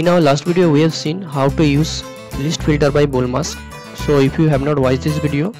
In our last video we have seen how to use list filter by BoolMask. So if you have not watched this video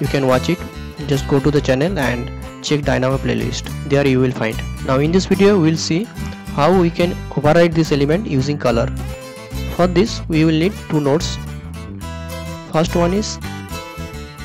you can watch it. Just go to the channel and check Dynamo playlist. There you will find. Now in this video we will see how we can override this element using color. For this we will need two nodes. First one is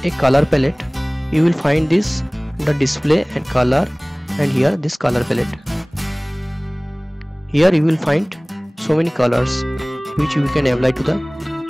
a color palette. You will find this the display and color and here this color palette. Here you will find so many colors which you can apply to the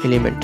element.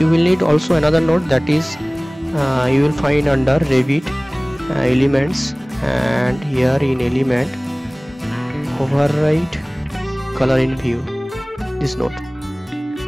You will need also another node that is uh, you will find under revit uh, elements and here in element override color in view this node.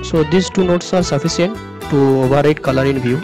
So these two nodes are sufficient to override color in view.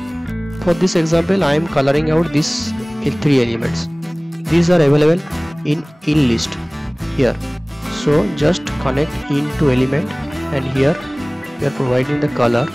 For this example i am coloring out these three elements. These are available in in list here. So just connect into element and here we are providing the color.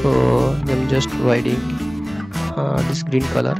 So I'm just providing uh, this green color.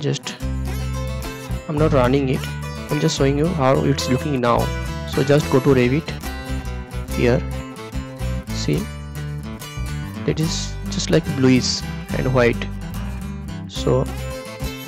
Just I'm not running it. I'm just showing you how it's looking now. So just go to Revit here. See? It is just like bluish and white. So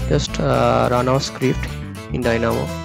just uh, run our script in Dynamo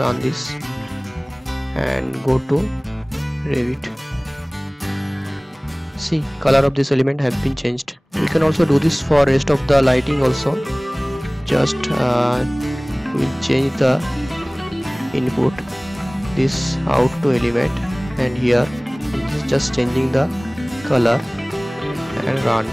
run this and go to Revit. See color of this element have been changed. We can also do this for rest of the lighting also. Just uh, we change the input this out to element and here just changing the color and run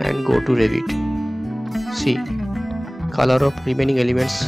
and go to Revit. See color of remaining elements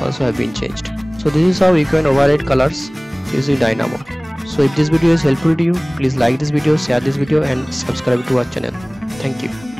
also have been changed. So this is how you can override colors using dynamo. So if this video is helpful to you please like this video share this video and subscribe to our channel. Thank you